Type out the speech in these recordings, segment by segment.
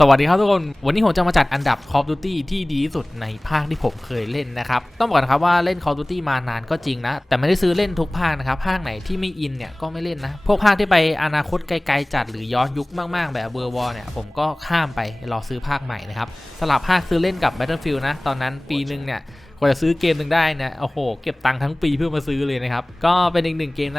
สวัสดีครับทุกคน วันนี้ผมจะมาจัดอันดับ Call of Duty ที่ดีที่สุดในภาคที่ผมเคยเล่นนะครับ ต้องบอกนะครับว่าเล่น Call of Duty มานานก็จริงนะ แต่ไม่ได้ซื้อเล่นทุกภาคนะครับ ภาคไหนที่ไม่อินเนี่ยก็ไม่เล่นนะ พวกภาคที่ไปอนาคตไกลๆจัดหรือย้อนยุคมากๆ แบบเบอร์วอลเนี่ยผมก็ข้ามไปรอซื้อภาคใหม่นะครับสลับภาคซื้อเล่นกับ Battlefield นะ ตอนนั้นปีหนึ่งเนี่ยกว่าจะซื้อเกมหนึ่งได้นะโอ้โห เก็บตังค์ทั้งปีเพื่อมาซื้อเลยนะครับ ก็เป็นอีกหนึ่งเกมน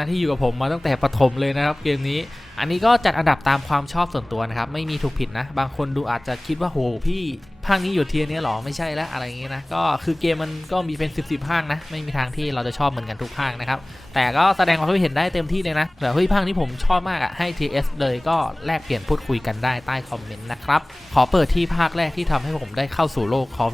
ะที่อยู่กับผมมาตั้งแต่ประถมเลยนะครับ เกมนี้ อันนี้ก็จัดอันดับตามความชอบส่วนตัวนะครับไม่มีถูกผิดนะ บางคนดูอาจจะคิดว่าโหพี่ภาคนี้อยู่เทียร์นี้หรอไม่ใช่แล้วอะไรอย่างงี้นะก็คือเกมมันก็มีเป็น 10บสภาคนะไม่มีทางที่เราจะชอบเหมือนกันทุกภาคนะครับแต่ก็แสดงความคิดเห็นได้เต็มที่เลยนะแบบเฮ้ยภาคนี้ผมชอบมากอะให้ TS เลยก็แลกเปลี่ยนพูดคุยกันได้ใต้คอมเมนต์นะครับขอเปิดที่ภาคแรกที่ทำให้ผมได้เข้าสู่โลก Call of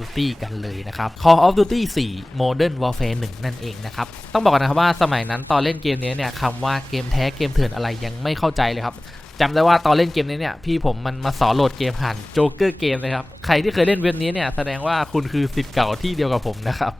Duty กันเลยนะครับ Call of Duty 4 Modern Warfare 1 นั่นเองนะครับต้องบอกนะครับว่าสมัยนั้นตอนเล่นเกมนี้เนี่ยคำว่าเกมแท้เกมเถื่อนอะไรยังไม่เข้าใจเลยครับจำได้ว่าตอนเล่นเกมนี้เนี่ยพี่ผมมันมาสอนโหลดเกมผ่านโจ๊กเกอร์เกมเลยครับใครที่เคยเล่นเว็บนี้เนี่ยแสดงว่าคุณคือสิทธิ์เก่าที่เดียวกับผมนะครับ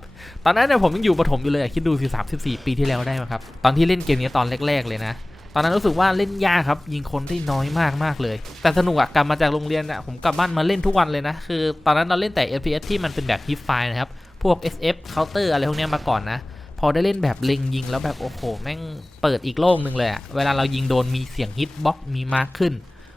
ตอนนั้นเนี่ยผมยังอยู่ประถมอยู่เลยคิดดูสิสามสิบสี่ปีที่แล้วได้ไหมครับตอนที่เล่นเกมนี้ตอนแรก ๆเลยนะตอนนั้นรู้สึกว่าเล่นยากครับ ยิงคนได้น้อยมากมากเลย แต่สนุกอะกลับมาจากโรงเรียนอะผมกลับบ้านมาเล่นทุกวันเลยนะ คือตอนนั้นเราเล่นแต่ FPS ที่มันเป็นแบบฮิปไฟนะครับ พวก SF Counter อะไรพวกนี้มาก่อนนะ อได้เล่นแบบเล็งยิงแล้วแบบโอ้โห แม่งเปิดอีกโลกหนึ่งเลยอะเวลาเรายิงโดนมีเสียงฮิตบ็อกมีมาร์คขึ้น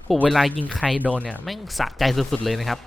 โหเวลายิงใครโดนเนี่ยแม่งสะใจสุดๆเลยนะครับ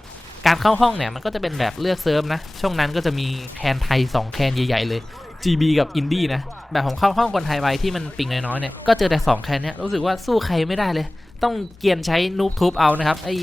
การเข้าห้องเนี่ยมันก็จะเป็นแบบเลือกเซิร์ฟนะ ช่วงนั้นก็จะมีแคนไทย 2 แคนใหญ่ๆเลย GB กับอินดี้นะ แบบผมเข้าห้องคนไทยไปที่มันปิงน้อยๆเนี่ย ก็เจอแต่ 2 แคนเนี่ยรู้สึกว่าสู้ใครไม่ได้เลย ต้องเกียนใช้นูบทูบเอานะครับไอ้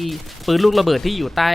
ปืนลูกระเบิดที่อยู่ใต้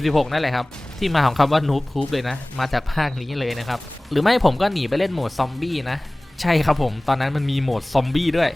F16 นั่นแหละครับ ที่มาของคำว่านูบทูบเลยนะ มาจากภาคนี้เลยนะครับ หรือไม่ผมก็หนีไปเล่นโหมดซอมบี้นะ ใช่ครับผมตอนนั้นมันมีโหมดซอมบี้ด้วย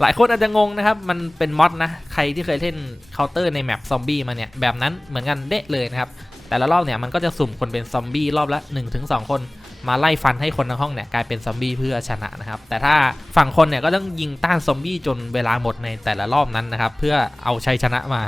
หลายคนอาจจะงงนะครับ มันเป็นมอดนะ ใครที่เคยเล่นเคาน์เตอร์ในแมปซอมบี้มาเนี่ยแบบนั้นเหมือนกันเดะเลยนะครับแต่ละรอบเนี่ยมันก็จะสุ่มคนเป็นซอมบี้รอบละ 1-2 คน มาไล่ฟันให้คนในห้องเนี่ยกลายเป็นซอมบี้เพื่อชนะนะครับแต่ถ้าฝั่งคนเนี่ยก็ต้องยิงต้านซอมบี้จนเวลาหมดในแต่ละรอบนั้นนะครับเพื่อเอาชัยชนะมา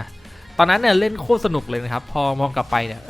ตอนนั้นเนี่ยเล่นโคตรสนุกเลยนะครับ พอมองกลับไปเนี่ย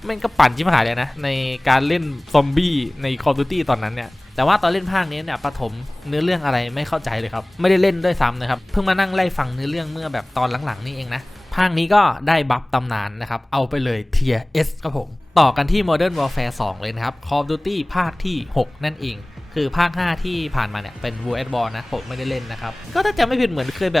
ม่งก็ปั่นชิบหายเลยนะ ในการเล่นซอมบี้ใน Call of Duty ตอนนั้นเนี่ยแต่ว่าตอนเล่นภาคนี้เนี่ยปฐมเนื้อเรื่องอะไรไม่เข้าใจเลยครับ ไม่ได้เล่นด้วยซ้ำนะครับ เพิ่งมานั่งไล่ฟังเนื้อเรื่องเมื่อแบบตอนหลังๆนี่เองนะภาคนี้ก็ได้บัฟตำนานนะครับ เอาไปเลยเทีย S ครับผม ต่อกันที่ Modern Warfare 2 เลยนะครับ Call of Duty ภาคที่ 6 นั่นเอง คือภาค 5 ที่ผ่านมาเนี่ย เป็น World at War นะ ผมไม่ได้เล่นนะครับ ก็ถ้าจำไม่ผิดเหมือนเคยแบ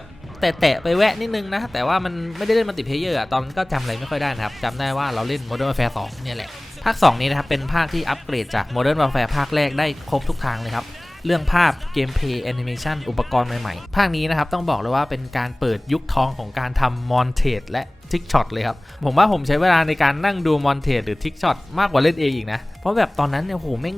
บแตะๆไปแวะนิดนึงนะ แต่ว่ามันไม่ได้เล่นมัลติเพเยอร์อะตอนนั้นก็จำอะไรไม่ค่อยได้นะครับจำได้ว่าเราเล่น Modern Warfare 2 เนี่ยแหละ ภาค 2 นี้นะครับ เป็นภาคที่อัปเกรดจาก Modern Warfare ภาคแรกได้ครบทุกทางเลยครับเรื่องภาพเกมเพย์แอนิเมชันอุปกรณ์ใหม่ ๆ ภาคนี้นะครับ ต้องบอกเลยว่าเป็นการเปิดยุคทองของการทำมอนเทสและ ทิกช็อตเลยครับ ผมว่าผมใช้เวลาในการนั่งดูมอนเทสหรือทิกช็อตมากกว่าเล่นเองอีกนะ เพราะแบบตอนนั้นเนี่ยโหแม่ง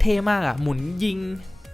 เท่มากอะหมุนยิง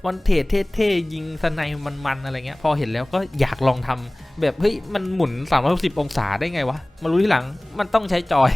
มอนเทสเท่ๆยิงสไนมันๆอะไรเงี้ยพอเห็นแล้วก็อยากลองทำแบบเฮ้ยมันหมุน 360 องศาได้ไงวะ มารู้ที่หลังมันต้องใช้จอย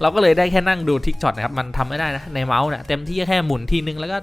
เราก็เลยได้แค่นั่งดูทิกช็อตนะครับ มันทำไม่ได้นะ ในเมาส์เนี่ยเต็มที่แค่หมุนทีนึงแล้วก็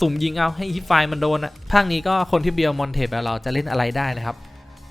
สุ่มยิงเอาให้ฮิปไฟมันโดนอะภาคนี้ก็คนที่เบียร์มอนเทสแบบเราจะเล่นอะไรได้นะครับ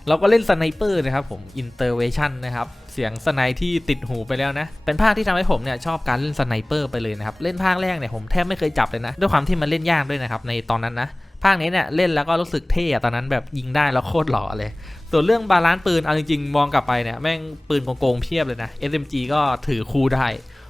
เราก็เล่นสไนเปอร์นะครับผมอินเตอร์เวชั่นนะครับเสียงสไนที่ติดหูไปแล้วนะ เป็นภาคที่ทำให้ผมเนี่ยชอบการเล่นสไนเปอร์ไปเลยนะครับ เล่นภาคแรกเนี่ยผมแทบไม่เคยจับเลยนะ ด้วยความที่มันเล่นยากด้วยนะครับในตอนนั้นนะภาคนี้เนี่ยเล่นแล้วก็รู้สึกเท่ตอนนั้นแบบยิงได้แล้วโคตรหล่อเลย ส่วนเรื่องบาลานซ์ปืนเอาจริงๆ มองกลับไปเนี่ยแม่งปืนโกงๆเพียบเลยนะ SMG ก็ถือคู่ได้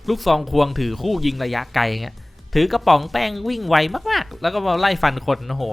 ลูกซองควงถือคู่ยิงระยะไกลเงี้ย ถือกระป๋องแป้งวิ่งไวมากๆ แล้วก็มาไล่ฟันคนโอ้โห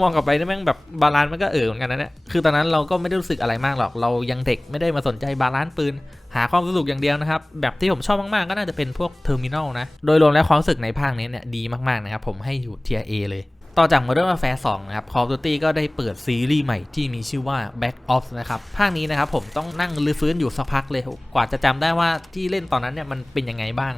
มองกลับไปนี่แม่งแบบบาลานซ์มันก็เออเหมือนกันนะเนี่ย คือตอนนั้นเราก็ไม่ได้รู้สึกอะไรมากหรอก เรายังเด็กไม่ได้มาสนใจบาลานซ์ปืน หาความสนุกอย่างเดียวนะครับ แบบที่ผมชอบมากๆ ก็น่าจะเป็นพวกเทอร์มินอลนะ โดยรวมแล้วความรู้สึกในภาคนี้เนี่ยดีมากๆนะครับ ผมให้อยู่เทียเอเลย ต่อจาก Modern Warfare 2 นะครับ Call of Duty ก็ได้เปิดซีรีส์ใหม่ที่มีชื่อว่า Back Ops นะครับ ภาคนี้นะครับผมต้องนั่งรื้อฟื้นอยู่สักพักเลย กว่าจะจำได้ว่าที่เล่นตอนนั้นเนี่ยมันเป็นยังไงบ้าง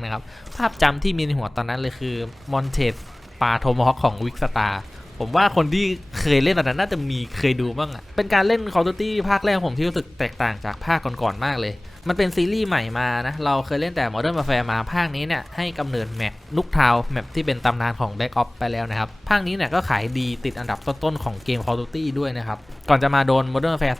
นะครับ ภาพจำที่มีในหัวตอนนั้นเลยคือมอนเทสปาโทมฮอคของวิกสตาร์ ผมว่าคนที่เคยเล่นตอนนั้นน่าจะมีเคยดูบ้างอะเป็นการเล่น Call of Duty ภาคแรกผมที่รู้สึกแตกต่างจากภาคก่อนๆมากเลย มันเป็นซีรีส์ใหม่มานะ เราเคยเล่นแต่ Modern Warfare มาภาคนี้เนี่ยให้กำเนิดแมปนุกทาวแมปที่เป็นตำนานของ Black Ops ไปแล้วนะครับ ภาคนี้เนี่ยก็ขายดีติดอันดับต้นๆของเกม Call of Duty ด้วยนะครับ ก่อนจะมาโดน Modern Warfare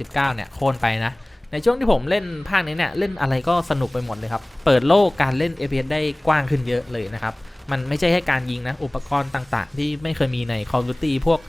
2019 เนี่ยโค่นไปนะในช่วงที่ผมเล่นภาคนี้เนี่ยเล่นอะไรก็สนุกไปหมดเลยครับ เปิดโลกการเล่น FPS ได้กว้างขึ้นเยอะเลยนะครับ มันไม่ใช่แค่การยิงนะ อุปกรณ์ต่างๆ ที่ไม่เคยมีใน Call of Duty พวก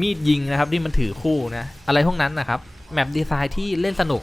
มีดยิงนะครับที่มันถือคู่นะอะไรพวกนั้นนะครับแมปดีไซน์ที่เล่นสนุก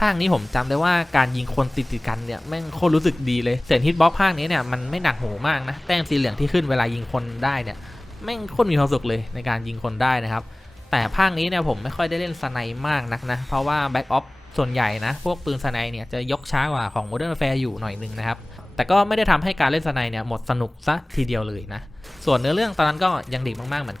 ภาคนี้ผมจำได้ว่าการยิงคนติดติดๆกันเนี่ยแม่งโคตรรู้สึกดีเลยเสียงฮิตบ็อกภาคนี้เนี่ยมันไม่หนักหูมากนะแต้มสีเหลืองที่ขึ้นเวลายิงคนได้เนี่ยแม่งโคตรมีความสุขเลยในการยิงคนได้นะครับ แต่ภาคนี้เนี่ยผมไม่ค่อยได้เล่นสไนมากนักนะเพราะว่าแบ็กออฟส่วนใหญ่นะ พวกปืนสไนเนี่ยจะยกช้ากว่าของ Modern Warfare อยู่หน่อยนึงนะครับ แต่ก็ไม่ได้ทำให้การเล่นสไนเนี่ยหมดสนุกซะทีเดียวเลยนะ ส่วนเนื้อเรื่องตอนนั้นก็ยังเด็กมากๆเหมือน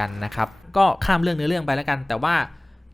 กันนะครับ ก็ข้ามเรื่องเนื้อเรื่องไปแล้วกัน แต่ว่า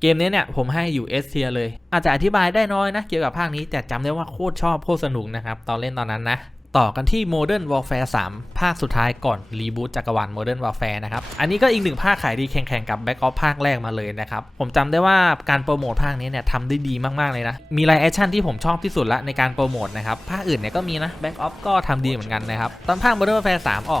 เกมนี้เนี่ยผมให้อยู่ S tier เลย อาจจะอธิบายได้น้อยนะเกี่ยวกับภาคนี้แต่จำได้ว่าโคตรชอบโคตรสนุกนะครับตอนเล่นตอนนั้นนะ ต่อกันที่ Modern Warfare 3 ภาคสุดท้ายก่อนรีบูตจักรวาล Modern Warfare นะครับ อันนี้ก็อีกหนึ่งภาคขายดีแข่งๆกับ Back Off ภาคแรกมาเลยนะครับ ผมจำได้ว่าการโปรโมทภาคนี้เนี่ยทำได้ดีมากๆเลยนะ มีไลน์แอคชั่นที่ผมชอบที่สุดละในการโปรโมทนะครับ ภาคอื่นเนี่ยก็มีนะ Back Off ก็ทำดีเหมือนกันนะครับ ตอนภาค Modern Warfare 3 ออ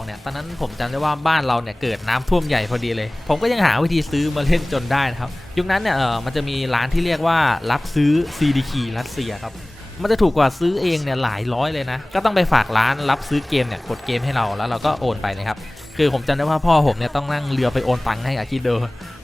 กเนี่ยตอนนั้นผมจำได้ว่าบ้านเราเนี่ยเกิดน้ำท่วมใหญ่พอดีเลย ผมก็ยังหาวิธีซื้อมาเล่นจนได้นะครับยุคนั้นเนี่ยเออมันจะมีร้านที่เรียกว่ารับซื้อ CD key รัสเซียครับ มันจะถูกกว่าซื้อเองเนี่ยหลายร้อยเลยนะ ก็ต้องไปฝากร้านรับซื้อเกมเนี่ยกดเกมให้เราแล้วเราก็โอนไปนะครับ คือผมจำได้ว่าพ่อผมเนี่ยต้องนั่งเรือไปโอนตังค์ให้อาคิดเดอร์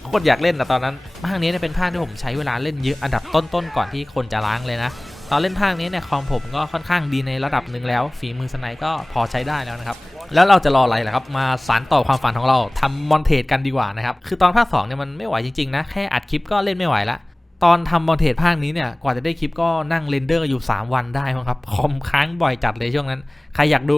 โคตรอยากเล่นนะตอนนั้นภาคนี้เนี่ยเป็นภาคที่ผมใช้เวลาเล่นเยอะอันดับต้นๆก่อนที่คนจะล้างเลยนะตอนเล่นภาคนี้เนี่ยคอมผมก็ค่อนข้างดีในระดับหนึ่งแล้วฝีมือสไนก็พอใช้ได้แล้วนะครับแล้วเราจะรออะไรล่ะครับ มาสานต่อความฝันของเราทำมอนเทจกันดีกว่านะครับคือตอนภาค2เนี่ยมันไม่ไหวจริงๆนะแค่อัดคลิปก็เล่นไม่ไหวละ ตอนทำมอนเทจภาคนี้เนี่ย กว่าจะได้คลิปก็นั่งเรนเดอร์อยู่ 3 วันได้มั้งครับ คอมค้างบ่อยจัดเลยช่วงนั้น ใครอยากดู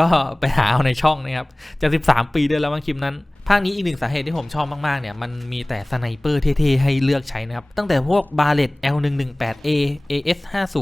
ก็ไปหาเอาในช่องนะครับ จะ 13 ปีด้วยแล้วมั้งคลิปนั้น ภาคนี้อีกหนึ่งสาเหตุที่ผมชอบมาก ๆ เนี่ย มันมีแต่สไนเปอร์เท่ ๆ ให้เลือกใช้นะครับ ตั้งแต่พวกบาเลต L118A AS50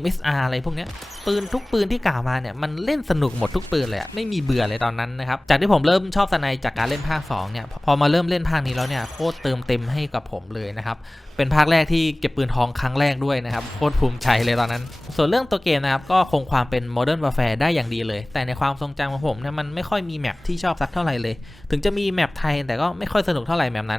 MSR อะไรพวกเนี้ยปืนทุกปืนที่กล่าวมาเนี่ยมันเล่นสนุกหมดทุกปืนเลยไม่มีเบื่อเลยตอนนั้นนะครับจากที่ผมเริ่มชอบสไนจากการเล่นภาค2เนี่ยพอมาเริ่มเล่นภาคนี้แล้วเนี่ยโคตรเติมเต็มให้กับผมเลยนะครับเป็นภาคแรกที่เก็บปืนทองครั้งแรกด้วยนะครับโคตรภูมิใจเลยตอนนั้น ส่วนเรื่องตัวเกมนะครับก็คงความเป็น Modern Warfare ได้อย่างดีเลย แต่ในความทรงจำของผมเนี่ยมันไม่ค่อยมีแมปที่ชอบสักเท่าไหร่เลย ถึงจะมีแมปไทยแต่ก็ไม่ค่อยสนุกเท่าไหร่แมปนั้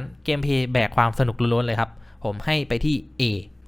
นเกมเพย์แบกความสนุกล้วนๆเลยครับผมให้ไปที่ A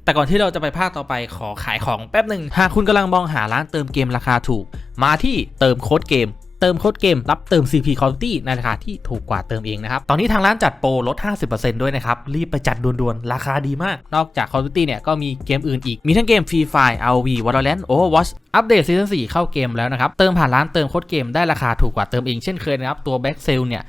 แต่ก่อนที่เราจะไปภาคต่อไปขอขายของแป๊บหนึ่งหากคุณกำลังมองหาร้านเติมเกมราคาถูก มาที่เติมโค้ดเกมเติมโค้ดเกมรับเติม CP Quality ในราคาที่ถูกกว่าเติมเองนะครับ ตอนนี้ทางร้านจัดโปรลด 50%ด้วยนะครับ รีบไปจัดด่วนๆ ราคาดีมาก นอกจาก Quality เนี่ยก็มีเกมอื่นอีก มีทั้งเกม Free Fire RV Valorant Overwatch อัปเดตซีซั่น4เข้าเกมแล้วนะครับ เติมผ่านร้านเติมโค้ดเกมได้ราคาถูกกว่าเติมเองเช่นเคยนะครับ ตัวแบ็กเซลเนี่ย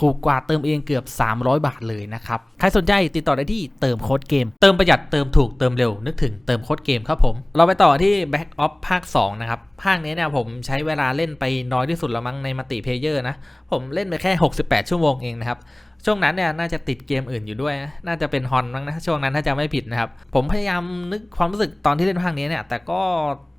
ถูกกว่าเติมเองเกือบ 300 บาทเลยนะครับ ใครสนใจติดต่อได้ที่เติมโค้ดเกม เติมประหยัดเติมถูกเติมเร็ว นึกถึงเติมโค้ดเกมครับผม เราไปต่อที่ Back Off ภาค 2 นะครับ ภาคนี้เนี่ยผมใช้เวลาเล่นไปน้อยที่สุดล้วมั้งในมัลติเพเยอร์นะ ผมเล่นไปแค่ 68 ชั่วโมงเองนะครับช่วงนั้นเนี่ยน่าจะติดเกมอื่นอยู่ด้วยนะน่าจะเป็นฮอนมั้งนะช่วงนั้นถ้าจะไม่ผิดนะครับ ผมพยายามนึกความรู้สึกตอนที่เล่นภาคนี้เนี่ย แต่ก็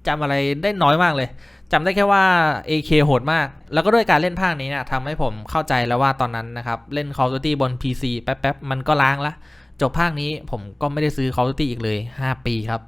จำอะไรได้น้อยมากเลยจำได้แค่ว่า AK โหดมาก แล้วก็ด้วยการเล่นภาคนี้เนี่ยทำให้ผมเข้าใจแล้วว่าตอนนั้นนะครับ เล่น Call of Duty บน PC แป๊บๆ มันก็ล้างละ จบภาคนี้ผมก็ไม่ได้ซื้อ Call of Duty อีกเลย 5 ปีครับ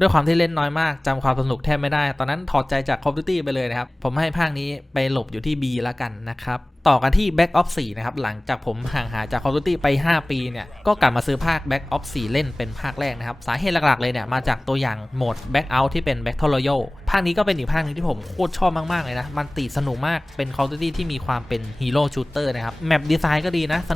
ด้วยความที่เล่นน้อยมากจำความสนุกแทบไม่ได้ ตอนนั้นถอดใจจาก Call of Duty ไปเลยนะครับ ผมให้ภาคนี้ไปหลบอยู่ที่ B แล้วกันนะครับ ต่อกันที่ Back Ops 4นะครับหลังจากผมห่างหายจาก Call of Duty ไป 5 ปีเนี่ยก็กลับมาซื้อภาค Back Ops 4เล่นเป็นภาคแรกนะครับสาเหตุหลักๆเลยเนี่ยมาจากตัวอย่างโหมด Back Out ที่เป็น Battle Royale ภาคนี้ก็เป็นอีกภาคหนึงที่ผมโคตรชอบมากๆเลยนะมันติสนุกมากเป็น Call of Duty ที่มีความเป็นฮีโร่ชูเตอร์นะครับแมปดีไซน์ก็ดีนะส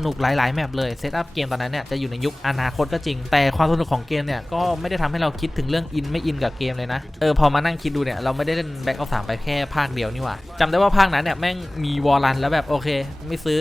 นุกหลายๆแมปเลยเซตอัพเกมตอนนั้นเนี่ยจะอยู่ในยุคอนาคตก็จริง แต่ความสนุกของเกมเนี่ยก็ไม่ได้ทำให้เราคิดถึงเรื่องอินไม่อินกับเกมเลยนะเออพอมานั่งคิดดูเนี่ยเราไม่ได้เล่น Back Ops 3ไปแค่ภาคเดียวนี่หว่าจำได้ว่าภาคนั้นเนี่ยแม่งมีวอลันแล้วแบบโอเค ไม่ซื้อ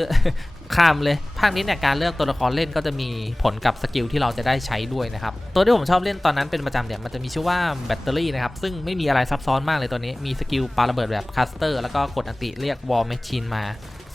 ข้ามเลย ภาคนี้เนี่ยการเลือกตัวละครเล่นก็จะมีผลกับสกิลที่เราจะได้ใช้ด้วยนะครับ ตัวที่ผมชอบเล่นตอนนั้นเป็นประจำเนี่ยมันจะมีชื่อว่าแบตเตอรี่นะครับ ซึ่งไม่มีอะไรซับซ้อนมากเลยตัวนี้ มีสกิลปาระเบิดแบบคัสเตอร์แล้วก็กดอันติเรียกวอลแมชชีนมา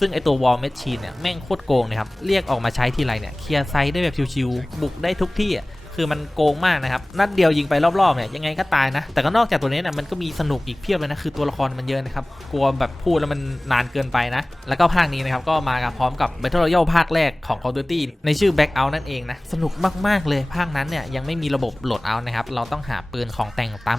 ซึ่งไอตัววอลแมชชีนเนี่ยแม่งโคตรโกงนะครับ เรียกออกมาใช้ทีไรเนี่ย เคลียร์ไซด์ได้แบบชิวๆบุกได้ทุกที่อะ คือมันโกงมากนะครับ นัดเดียวยิงไปรอบๆเนี่ยยังไงก็ตายนะ แต่ก็นอกจากตัวนี้นี่ยมันก็มีสนุกอีกเพียบเลยนะ คือตัวละครมันเยอะนะครับ กลัวแบบพูดแล้วมันนานเกินไปนะ แล้วก็ภาคนี้นะครับ ก็มากับพร้อมกับ Battle Royale ภาคแรกของ Call of Duty ในชื่อ Back Out นั่นเองนะ สนุกมากๆเลย ภาคนั้นเนี่ยยังไม่มีระบบโหลดเอานะครับ เราต้องหาปืนของแต่งตาม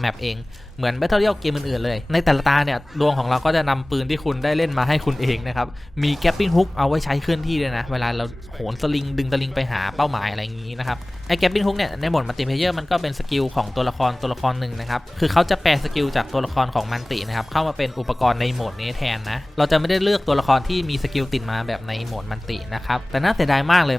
แมปเอง เหมือน Battle Royale เกมอื่นๆเลย ในแต่ละตาเนี่ยดวงของเราก็จะนำปืนที่คุณได้เล่นมาให้คุณเองนะครับ มีแกปปิ้งฮุกเอาไว้ใช้เคลื่อนที่ด้วยนะ เวลาเราโหนสลิงดึงสลิงไปหาเป้าหมายอะไรอย่างนี้นะครับ ไอ้แกปปิ้งฮุกเนี่ยในโหมดมัลติเพเยอร์มันก็เป็นสกิลของตัวละครตัวละครหนึ่งนะครับ คือเขาจะแปลสกิลจากตัวละครของมันตินะครับ เข้ามาเป็นอุปกรณ์ในโหมดนี้แทนนะ เราจะไม่ได้เลือกตัวละครที่มีสกิลติดมาแบบในโหมดมันตินะครับ แต่น่าเสียดายมากเลย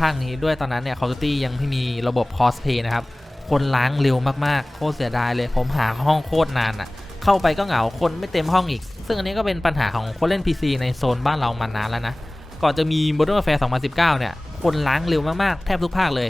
ภาคนี้ด้วยตอนนั้นเนี่ย Call of Duty ยังไม่มีระบบคอสเพย์นะครับ คนล้างเร็วมากๆ โคตรเสียดายเลย ผมหาห้องโคตรนานอะเข้าไปก็เหงาคนไม่เต็มห้องอีก ซึ่งอันนี้ก็เป็นปัญหาของคนเล่น PC ในโซนบ้านเรามานานแล้วนะ ก่อนจะมี Modern Warfare 2019 เนี่ย คนล้างเร็วมากๆ แทบทุกภาคเลย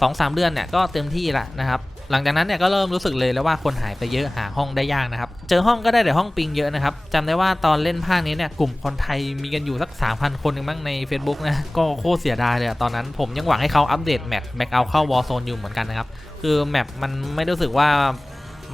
2-3เดือนเนี่ยก็เต็มที่ละนะครับหลังจากนั้นเนี่ยก็เริ่มรู้สึกเลยแล้วว่าคนหายไปเยอะหาห้องได้ยากนะครับ เจอห้องก็ได้แต่ห้องปิงเยอะนะครับจำได้ว่าตอนเล่นภาคนี้เนี่ยกลุ่มคนไทยมีกันอยู่สัก 3,000 คนนึงบ้างใน Facebook นะก็โคตรเสียดายเลยอะตอนนั้นผมยังหวังให้เขาอัปเดตแมปแบ็กเอาเข้าวอลโซนอยู่เหมือนกันนะครับคือแมปมันไม่รู้สึกว่า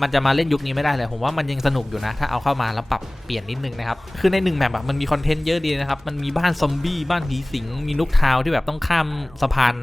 มันจะมาเล่นยุคนี้ไม่ได้เลยผมว่ามันยังสนุกอยู่นะ ถ้าเอาเข้ามาแล้วปรับเปลี่ยนนิดนึงนะครับ คือในหนึ่งแมปอะมันมีคอนเทนต์เยอะดีนะครับ มันมีบ้านซอมบี้บ้านผีสิง มีนุกทาวที่แบบต้องข้ามสะพาน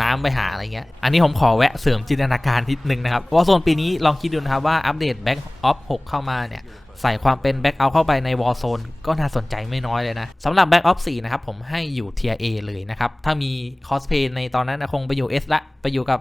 น้ำไปหาอะไรเงี้ย อันนี้ผมขอแวะเสริมจินตนาการนิดนึงนะครับว่าโซนปีนี้ลองคิดดูนะครับว่าอัปเดตแบ็กออฟ6เข้ามาเนี่ย ใส่ความเป็นแบ็กเอาเข้าไปใน Warzone ก็น่าสนใจไม่น้อยเลยนะสำหรับ Back Ops 4นะครับผมให้อยู่เทีย A เลยนะครับ ถ้ามีคอสเพย์ในตอนนั้นคงไปอยู่ S ละ ไปอยู่กับ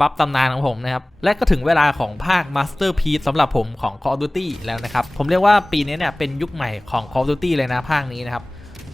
บัฟตำนานของผมนะครับ และก็ถึงเวลาของภาค Masterpiece สำหรับผมของ Call of Duty แล้วนะครับ ผมเรียกว่าปีนี้เนี่ยเป็นยุคใหม่ของ Call of Duty เลยนะภาคนี้นะครับ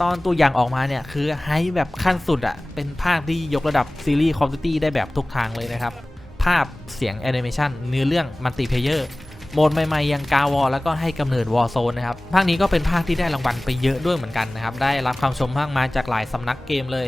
ตอนตัวอย่างออกมาเนี่ย คือไฮแบบขั้นสุดอะเป็นภาคที่ยกระดับซีรีส์ Call of Duty ได้แบบทุกทางเลยนะครับ ภาพเสียงแอนิเมชันเนื้อเรื่องมัลติเพเยอร์ โหมดใหม่ๆอยังกาวอแล้วก็ให้กำเนิดวอร์โซนนะครับภาคนี้ก็เป็นภาคที่ได้รางวัลไปเยอะด้วยเหมือนกันนะครับได้รับคำชมมากมายจากหลายสำนักเกมเลย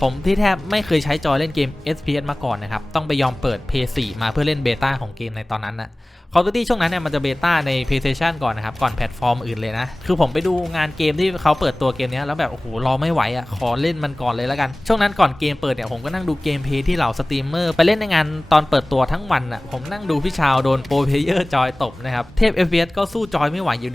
ผมที่แทบไม่เคยใช้จอยเล่นเกม SPS มาก่อนนะครับต้องไปยอมเปิด PS4 มาเพื่อเล่นเบต้าของเกมในตอนนั้นนะ Call of Duty ช่วงนั้นเนี่ยมันจะเบต้าใน PlayStation ก่อนนะครับ ก่อนแพลตฟอร์มอื่นเลยนะ คือผมไปดูงานเกมที่เขาเปิดตัวเกมนี้แล้วแบบโอ้โหรอไม่ไหวอะขอเล่นมันก่อนเลยแล้วกัน ช่วงนั้นก่อนเกมเปิดเนี่ยผมก็นั่งดูเกมเพย์ที่เหล่าสตรีมเมอร์ไปเล่นในงานตอนเปิดตัวทั้งวันอะผมนั่งดูพี่ชาวโดนโปรเพลเยอร์จอยตบนะครับเทพ FPS ก็สู้จอยไม่ไหวอยู่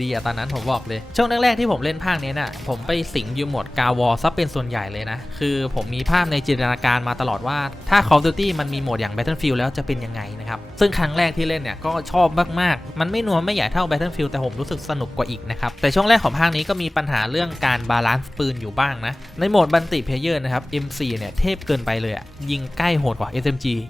ดีอะตอนนั้นผมบอกเลย ช่วงแรกๆที่ผมเล่นภาคนี้น่ะผมไปสิงอยู่หมดกาวอซะเป็นส่วนใหญ่เลยนะคือผมมีภาพในจินตนาการมาตลอดว่าถ้า Call of Duty มันมีโหมดอย่าง Battlefield แล้วจะเป็นยังไงนะครับซึ่งครั้งแรกที่เล่นเนี่ยก็ชอบมากๆ มันไม่นัวไม่ใหญ่เท่า Battlefield แต่ผมรู้สึกสนุกกว่าอีกนะครับ แต่ช่วงแรกของภาคนี้ก็มีปัญหาเรื่องการบาลานซ์ปืนอยู่บ้างนะ ในโหมดบันติเพเยอร์นะครับ M4 เนี่ยเทพเกินไปเลยอะยิงใกล้โหดกว่า SMG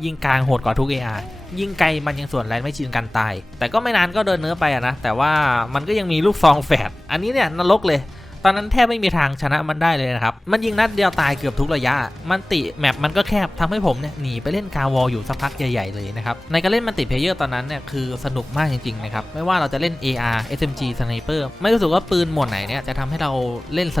ยิงกลางโหดกว่าทุก AR ยิงไกลมันยังส่วนแรงไม่ชินกันตาย แต่ก็ไม่นานก็เดินเนื้อไปอะนะ แต่ว่ามันก็ยังมีลูกซองแฝด อันนี้เนี่ยนรกเลย ตอนนั้นแทบไม่มีทางชนะมันได้เลยนะครับ มันยิงนัดเดียวตายเกือบทุกระยะ มันติแมปมันก็แคบทำให้ผมเนี่ยหนีไปเล่นกาวอลอยู่สักพักใหญ่ๆเลยนะครับ ในการเล่นมันติเพเยอร์ตอนนั้นเนี่ยคือสนุกมากจริงๆนะครับ ไม่ว่าเราจะเล่น AR SMG Sniper ไม่รู้สึกว่าปืนหมวดไหนเนี่ยจะทำให้เราเล่นส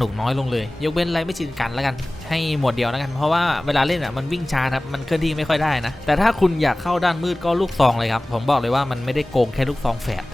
นุกน้อยลงเลย ยกเว้นไรไม่ชินกันแล้วกัน ให้หมวดเดียวแล้วกัน เพราะว่าเวลาเล่นอะมันวิ่งช้าครับมันเคลื่อนที่ไม่ค่อยได้นะ แต่ถ้าคุณอยากเข้าด้านมืดก็ลูกซองเลยครับ ผมบอกเลยว่ามันไม่ได้โกงแค่ลูกซองแฝด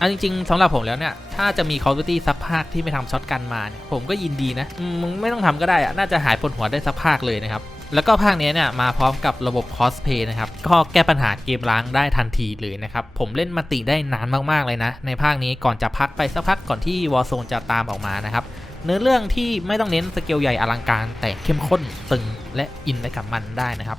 อันจริงๆสำหรับผมแล้วเนี่ย ถ้าจะมี Call of Duty สักภาคที่ไม่ทำช็อตกันมาเนี่ยผมก็ยินดีนะมึงไม่ต้องทำก็ได้อะน่าจะหายปวดหัวได้สักภาคเลยนะครับแล้วก็ภาคนี้เนี่ยมาพร้อมกับระบบคอสเพย์นะครับก็แก้ปัญหาเกมล้างได้ทันทีเลยนะครับ ผมเล่นมาติได้นานมากๆเลยนะ ในภาคนี้ก่อนจะพักไปสักพักก่อนที่ Warzone จะตามออกมานะครับ เนื้อเรื่องที่ไม่ต้องเน้นสเกลใหญ่อลังการ แต่เข้มข้นตึงและอินไปกับมันได้นะครับ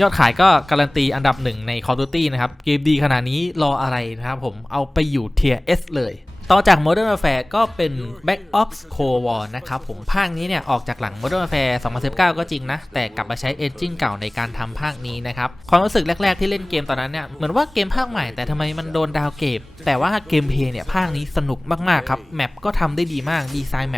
ยอดขายก็การันตีอันดับหนึ่งใน Call of Duty นะครับ เกมดีขนาดนี้รออะไรนะครับผมเอาไปอยู่เทีย S เลย ต่อจาก Modern Warfare ก็เป็น Back Ops Cold War นะครับผมภาคนี้เนี่ย ออกจากหลัง Modern Warfare 2019 ก็จริงนะ แต่กลับมาใช้เอนจินเก่าในการทำภาคนี้นะครับ ความรู้สึกแรก ๆ ที่เล่นเกมตอนนั้นเนี่ย เหมือนว่าเกมภาคใหม่แต่ทำไมมันโดนดาวเก็บแต่ว่าเกมเพลย์เนี่ย ภาคนี้สนุกมาก ๆ ครับ แมปก็ทำได้ดีมาก ดีไซน์แม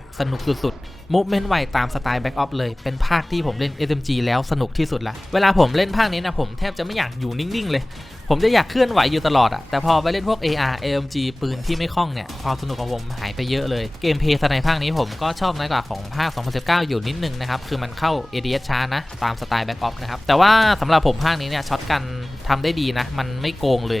ปสนุกสุดๆมูฟเมนต์ไวตามสไตล์ Back Ops เลย เป็นภาคที่ผมเล่น SMG แล้วสนุกที่สุดละ เวลาผมเล่นภาคนี้นะผมแทบจะไม่อยากอยู่นิ่ง ๆ เลย ผมจะอยากเคลื่อนไหวอยู่ตลอดอะแต่พอไปเล่นพวก AR AMG ปืนที่ไม่คล่องเนี่ย ความสนุกของผมหายไปเยอะเลย เกมเพย์ในภาคนี้ผมก็ชอบน้อยกว่าของภาค 2019 อยู่นิดนึงนะครับ คือมันเข้า ADS ช้านะ ตามสไตล์แบ็กออฟนะครับ แต่ว่าสำหรับผมภาคนี้เนี่ยช็อตกันทำได้ดีนะ มันไม่โกงเลย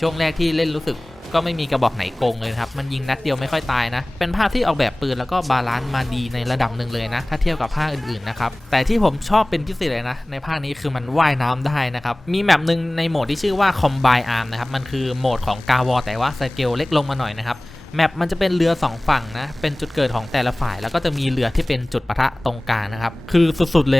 ช่วงแรกที่เล่นรู้สึก ก็ไม่มีกระบอกไหนโกงเลยครับ มันยิงนัดเดียวไม่ค่อยตายนะ เป็นภาพที่ออกแบบปืนแล้วก็บาลานซ์มาดีในระดับหนึ่งเลยนะ ถ้าเทียบกับภาคอื่นๆนะครับ แต่ที่ผมชอบเป็นพิเศษเลยนะ ในภาคนี้คือมันว่ายน้ำได้นะครับ มีแมปหนึ่งในโหมดที่ชื่อว่า Combine Arm นะครับ มันคือโหมดของกาวอแต่ว่าสเกลเล็กลงมาหน่อยนะครับแมปมันจะเป็นเรือ 2 ฝั่งนะ เป็นจุดเกิดของแต่ละฝ่าย แล้วก็จะมีเรือที่เป็นจุดปะทะตรงกลางนะครับ คือสุดๆเล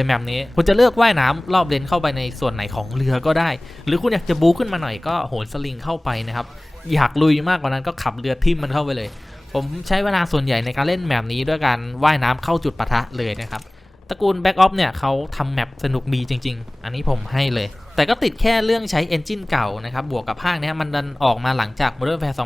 ยแมปนี้ คุณจะเลือกว่ายน้ำรอบเลนเข้าไปในส่วนไหนของเรือก็ได้ หรือคุณอยากจะบู๊ขึ้นมาหน่อยก็โหนสลิงเข้าไปนะครับ อยากลุยมากกว่านั้นก็ขับเรือทิ่มมันเข้าไปเลย ผมใช้เวลาส่วนใหญ่ในการเล่นแมปนี้ด้วยการว่ายน้ำเข้าจุดปะทะเลยนะครับตระกูล Back Ops เนี่ยเขาทำแมปสนุกดีจริง ๆ อันนี้ผมให้เลย แต่ก็ติดแค่เรื่องใช้เอนจินเก่านะครับ บวกกับภาคเนี้ยมันดันออกมาหลังจาก Modern Warfare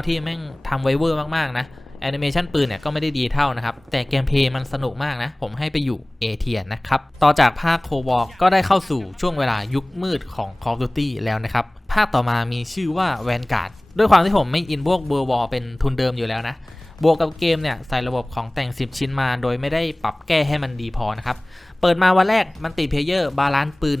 2019 ที่แม่งทำไวเวอร์มาก ๆ นะแอนิเมชันปืนเนี่ยก็ไม่ได้ดีเท่านะครับ แต่เกมเพย์มันสนุกมากนะ ผมให้ไปอยู่ A เทียนนะครับ ต่อจากภาคโควอลก็ได้เข้าสู่ช่วงเวลายุคมืดของ Call of Duty แล้วนะครับ ภาคต่อมามีชื่อว่า Vanguard ด้วยความที่ผมไม่อินพวกเบอร์วอลเป็นทุนเดิมอยู่แล้วนะ บวกกับเกมเนี่ยใส่ระบบของแต่ง 10 ชิ้นมา โดยไม่ได้ปรับแก้ให้มันดีพอนะครับ เปิดมาวันแรกมันติเพลเยอร์บาลานซ์ปืน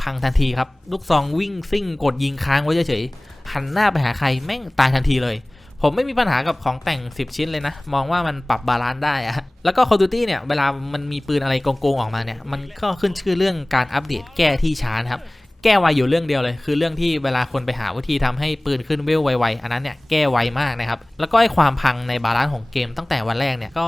พังทันทีครับ ลูกซองวิ่งซิ่งกดยิงค้างไว้เฉยๆ หันหน้าไปหาใครแม่งตายทันทีเลย ผมไม่มีปัญหากับของแต่ง 10 ชิ้นเลยนะ มองว่ามันปรับบาลานซ์ได้อะแล้วก็ Call of Duty เนี่ยเวลามันมีปืนอะไรโกงๆออกมาเนี่ยมันก็ขึ้นชื่อเรื่องการอัปเดตแก้ที่ช้านะครับ แก้ไวอยู่เรื่องเดียวเลย คือเรื่องที่เวลาคนไปหาวิธีทำให้ปืนขึ้นเวลไวๆอันนั้นเนี่ยแก้ไวมากนะครับ แล้วก็ไอความพังในบาลานซ์ของเกมตั้งแต่วันแรกเนี่ยก็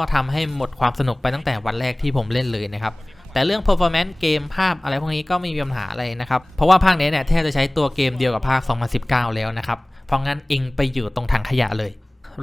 ทำให้หมดความสนุกไปตั้งแต่วันแรกที่ผมเล่นเลยนะครับแต่เรื่อง performance เกมภาพอะไรพวกนี้ก็ไม่มีปัญหาอะไรนะครับ เพราะว่าภาคนี้เนี่ยแทบจะใช้ตัวเกมเดียวกับภาค 2019 แล้วนะครับ เพราะงั้นเองไปอยู่ตรงถังขยะเลย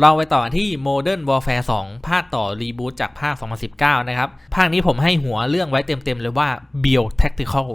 เราไปต่อที่ Modern Warfare 2 ภาคต่อรีบูตจากภาค 2019 นะครับ ภาคนี้ผมให้หัวเรื่องไว้เต็มๆเลยว่า Bio Tactical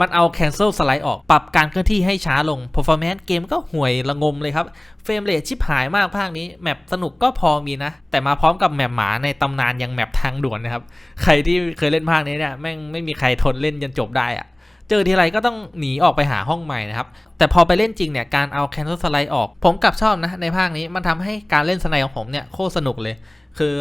มันเอา Cancel Slide ออกปรับการเคลื่อนที่ให้ช้าลง Performance เกมก็ห่วยระงมเลยครับ เฟรมเรทชิบหายมากภาคนี้ แมปสนุกก็พอมีนะ แต่มาพร้อมกับแมปหมาในตำนานยังแมปทางด่วนนะครับ ใครที่เคยเล่นภาคนี้เนี่ยแม่งไม่มีใครทนเล่นจนจบได้อะ เจอทีไรก็ต้องหนีออกไปหาห้องใหม่นะครับ แต่พอไปเล่นจริงเนี่ย การเอาแคนซ์สไลด์ออก ผมกลับชอบนะ ในภาคนี้มันทำให้การเล่นสไนด์ของผมเนี่ยโคตรสนุกเลย คือ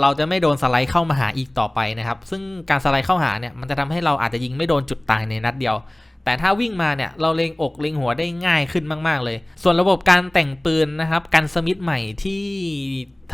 เราจะไม่โดนสไลด์เข้ามาหาอีกต่อไปนะครับ ซึ่งการสไลด์เข้าหาเนี่ยมันจะทำให้เราอาจจะยิงไม่โดนจุดตายในนัดเดียว แต่ถ้าวิ่งมาเนี่ยเราเล็งอกเล็งหัวได้ง่ายขึ้นมาก ๆ เลย ส่วนระบบการแต่งปืนนะครับกันสมิธใหม่ที่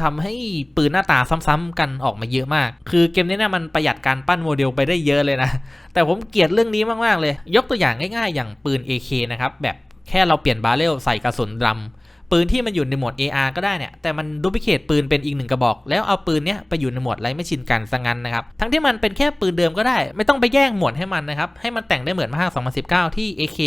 ทำให้ปืนหน้าตาซ้ำๆกันออกมาเยอะมาก คือเกมนี้เนี่ยมันประหยัดการปั้นโมเดลไปได้เยอะเลยนะ แต่ผมเกลียดเรื่องนี้มากๆเลย ยกตัวอย่างง่ายๆ อย่างปืน AK นะครับแบบแค่เราเปลี่ยนบาเรลใส่กระสุนดำ ปืนที่มันอยู่ในหมวด AR ก็ได้เนี่ย แต่มันดูพิเคตปืนเป็นอีกหนึ่งกระบอก แล้วเอาปืนเนี้ยไปอยู่ในหมวดไรไม่ชินกันซะงั้นนะครับ ทั้งที่มันเป็นแค่ปืนเดิมก็ได้ ไม่ต้องไปแย่งหมวดให้มันนะครับ ให้มันแต่งได้เหมือนภาค 2019 ที่ AK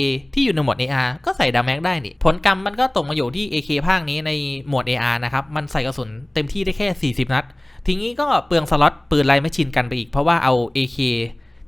ที่อยู่ในหมวด AR ก็ใส่ดาแม็กได้นี่ ผลกรรมมันก็ตกมาอยู่ที่ AK ภาคนี้ในหมวด AR นะครับ มันใส่กระสุนเต็มที่ได้แค่ 40 นัด ทีนี้ก็เปลืองสล็อตปืนไรไม่ชินกันไปอีก เพราะว่าเอา AK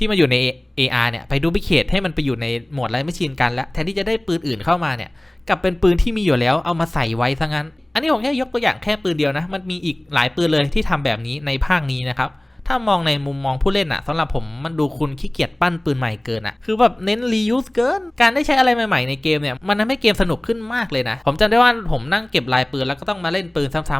ที่มาอยู่ใน AR เนี่ยไปดูพิเคตให้มันไปอยู่ในโหมดไรไม่ชินกันแล้วแทนที่จะได้ปืนอื่นเข้ามาเนี่ย กับเป็นปืนที่มีอยู่แล้วเอามาใส่ไว้ซะงั้น อันนี้ผมแค่ยกตัวอย่างแค่ปืนเดียวนะ มันมีอีกหลายปืนเลยที่ทำแบบนี้ในภาคนี้นะครับ ถ้ามองในมุมมองผู้เล่นอะสำหรับผมมันดูคุณขี้เกียจปั้นปืนใหม่เกินอะคือแบบเน้น reuse เกิน การได้ใช้อะไรใหม่ๆในเกมเนี่ยมันทำให้เกมสนุกขึ้นมากเลยนะ ผมจำได้ว่าผมนั่งเก็บลายปืนแล้วก็ต้องมาเล่นปืนซ้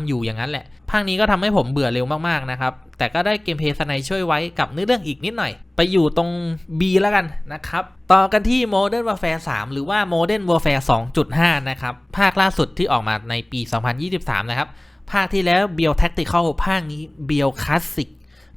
ำๆอยู่อย่างนั้นแหละภาคนี้ก็ทำให้ผมเบื่อเร็วมากๆนะครับแต่ก็ได้เกมเพลย์สไนช่วยไว้กับเนื้อเรื่องอีกนิดหน่อย ไปอยู่ตรง B แล้วกันนะครับ ต่อกันที่ Modern Warfare 3 หรือว่า Modern Warfare 2.5 นะครับ ภาคล่าสุดที่ออกมาในปี 2023 นะครับ ภาคที่แล้ว b i o Tactical ภาคนี้ b i o Classic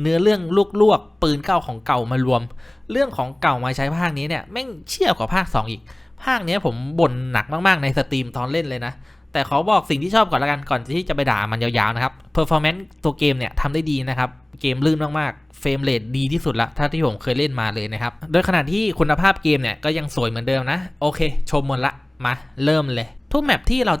เนื้อเรื่องลวกๆปืนเก่าของเก่ามารวม เรื่องของเก่ามาใช้ภาคนี้เนี่ยแม่งเชี่ยวกว่าภาค 2 อีก ภาคนี้ผมบ่นหนักมากๆในสตรีมตอนเล่นเลยนะ แต่ขอบอกสิ่งที่ชอบก่อนละกันก่อนที่จะไปด่ามันยาวๆนะครับ performance ตัวเกมเนี่ยทำได้ดีนะครับเกมลื่นมากๆเฟรมเรทดีที่สุดละถ้าที่ผมเคยเล่นมาเลยนะครับโดยขณะที่คุณภาพเกมเนี่ยก็ยังสวยเหมือนเดิมนะโอเค ชมหมดละมาเริ่มเลยทุกแมปที่เรา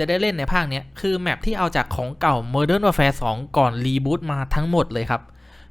จะได้เล่นในภาคนี้คือแมปที่เอาจากของเก่า Modern Warfare 2 ก่อนรีบูตมาทั้งหมดเลยครับ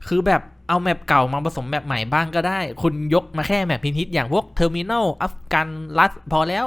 คือแบบเอาแมปเก่ามาผสมแมปใหม่บ้างก็ได้ คุณยกมาแค่แมปพินิตอย่างพวก Terminal อัฟกันรัสพอแล้ว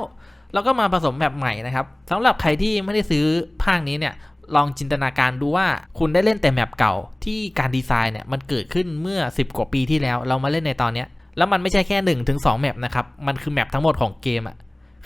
แล้วก็มาผสมแบบใหม่นะครับสำหรับใครที่ไม่ได้ซื้อภาคนี้เนี่ยลองจินตนาการดูว่าคุณได้เล่นแต่แมปเก่าที่การดีไซน์เนี่ยมันเกิดขึ้นเมื่อ 10 กว่าปีที่แล้ว เรามาเล่นในตอนเนี้ยแล้วมันไม่ใช่แค่1นถึงสแมปนะครับ มันคือแมปทั้งหมดของเกมอะ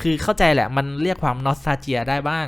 คือเข้าใจแหละมันเรียกความนอสตาเจียได้บ้าง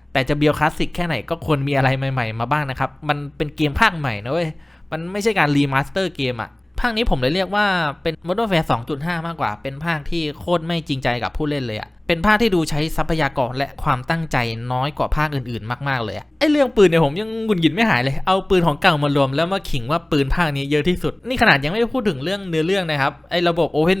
แต่จะเบียวคลาสสิกแค่ไหนก็ควรมีอะไรใหม่ ๆ มาบ้างนะครับ มันเป็นเกมภาคใหม่นะเว้ย มันไม่ใช่การรีมาสเตอร์เกมอะภาคนี้ผมเลยเรียกว่าเป็น Modern Warfare 2.5 มากกว่า เป็นภาคที่โคตรไม่จริงใจกับผู้เล่นเลยอะเป็นภาคที่ดูใช้ทรัพยากรและความตั้งใจน้อยกว่าภาคอื่นๆ มากๆเลยอะไอเรื่องปืนเนี่ยผมยังหงุดหงิดไม่หายเลย เอาปืนของเก่ามารวมแล้วมาขิงว่าปืนภาคนี้เยอะที่สุด นี่ขนาดยังไม่ได้พูดถึงเรื่องเนื้อเรื่องนะครับ ไอระบบ Open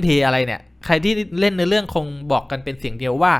Play อะไรเนี่ย ใครที่เล่นเนื้อเรื่องคงบอกกันเป็นเสียงเดียวว่า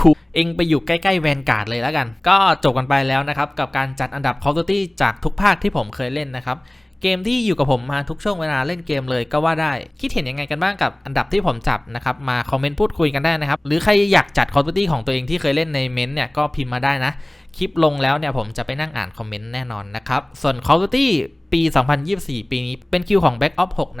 คูเองไปอยู่ใกล้ๆแวนการ์ดเลยแล้วกัน ก็จบกันไปแล้วนะครับ กับการจัดอันดับ Call of Duty จากทุกภาคที่ผมเคยเล่นนะครับ เกมที่อยู่กับผมมาทุกช่วงเวลาเล่นเกมเลยก็ว่าได้ คิดเห็นยังไงกันบ้างกับอันดับที่ผมจับนะครับ มาคอมเมนต์พูดคุยกันได้นะครับ หรือใครอยากจัด Call of Duty ของตัวเองที่เคยเล่นในเมนต์เนี่ยก็พิมพ์มาได้นะ คลิปลงแล้วเนี่ยผมจะไปนั่งอ่านคอมเมนต์แน่นอนนะครับ ส่วน Call of Duty ปี 2024 ปีนี้เป็นคิวของ Back Ops 6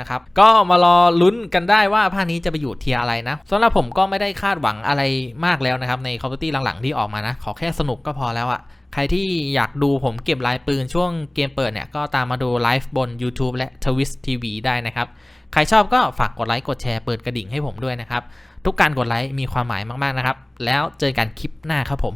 นะครับ ก็มารอลุ้นกันได้ว่าภาคนี้จะไปอยู่เทียอะไรนะสำหรับผมก็ไม่ได้คาดหวังอะไรมากแล้วนะครับใน Call of Duty หลังๆที่ออกมานะขอแค่สนุกก็พอแล้วอะ ใครที่อยากดูผมเก็บลายปืนช่วงเกมเปิดเนี่ย ก็ตามมาดูไลฟ์บน YouTube และ t w i s t TV ได้นะครับ ใครชอบก็ฝากกดไลค์กดแชร์เปิดกระดิ่งให้ผมด้วยนะครับ ทุกการกดไลค์มีความหมายมากๆนะครับ แล้วเจอกันคลิปหน้าครับผม